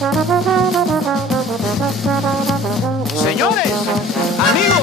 Señores, amigos,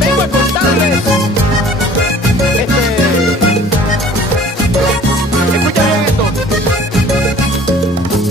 vengo a contarles este. Escucha bien esto.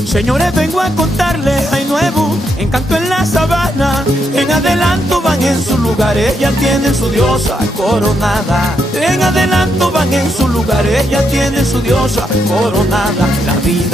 Señores, vengo a contarles, hay nuevo encanto en la sabana. En adelanto van en sus lugares, ya tienen su diosa coronada. En adelanto van en sus lugares, ya tienen su diosa coronada. La vida tiene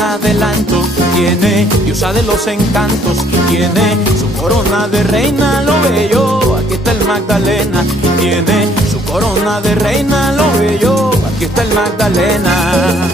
adelanto, tiene diosa de los encantos tiene su corona de reina, lo veo. Aquí está el Magdalena tiene su corona de reina, lo veo. Aquí está el Magdalena.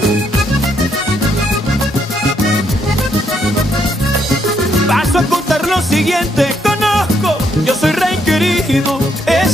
Paso a contar lo siguiente, conozco, yo soy rey querido,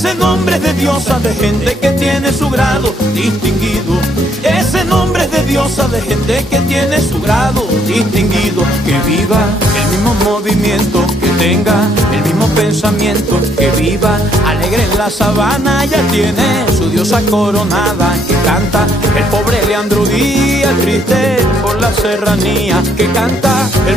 ese nombre es de diosa, de gente que tiene su grado distinguido, ese nombre es de diosa, de gente que tiene su grado distinguido, que viva el mismo movimiento, que tenga el mismo pensamiento, que viva alegre en la sabana, ya tiene su diosa coronada, que canta el pobre Leandro Díaz, triste por la serranía, que canta el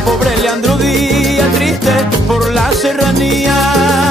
pobre Leandro Díaz, triste por la serranía.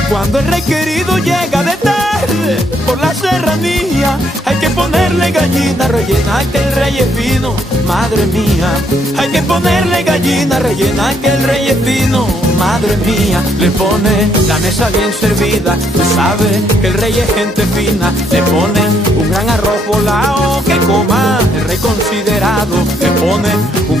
Cuando el rey querido llega de tarde por la serranía, hay que ponerle gallina rellena que el rey es fino, madre mía. Hay que ponerle gallina rellena que el rey es fino, madre mía. Le pone la mesa bien servida, tú sabes que el rey es gente fina. Le pone un gran arroz volado que coma el rey considerado. Le pone un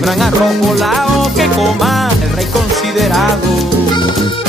gran arroz volado que coma el rey considerado.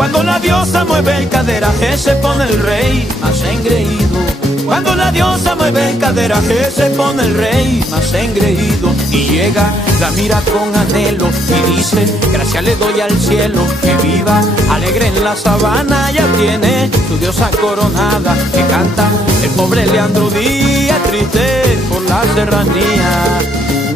Cuando la diosa mueve el caderaje, se pone el rey más engreído. Cuando la diosa mueve el caderaje, se pone el rey más engreído. Y llega, la mira con anhelo y dice: Gracias le doy al cielo, que viva alegre en la sabana. Ya tiene su diosa coronada, que canta el pobre Leandro Díaz, triste por la serranía.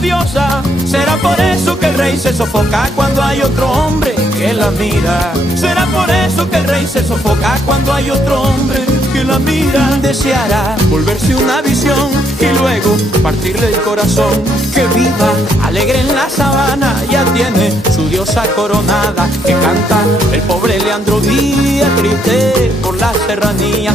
Diosa. Será por eso que el rey se sofoca cuando hay otro hombre que la mira. Será por eso que el rey se sofoca cuando hay otro hombre que la mira. Deseará volverse una visión y luego partirle el corazón. Que viva alegre en la sabana, ya tiene su diosa coronada. Que canta el pobre Leandro Díaz, triste por la serranía.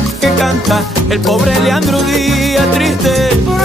Que canta el pobre Leandro Díaz, triste por